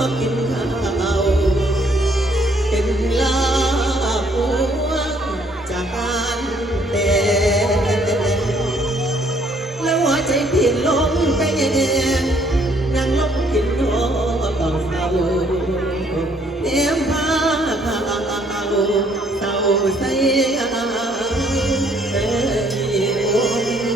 looking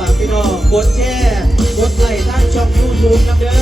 ฝากพี่น้องกดแชร์กดไลค์ทางช่องยูทูบนะเด้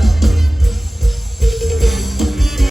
อ